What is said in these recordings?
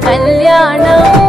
கல்யாணம்.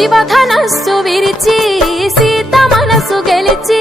శివధనస్సు విరిచి సీత మనసు గెలిచి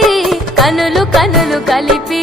కనులు కనులు కలిపి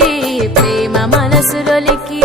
ప్రేమ మనసులొలికి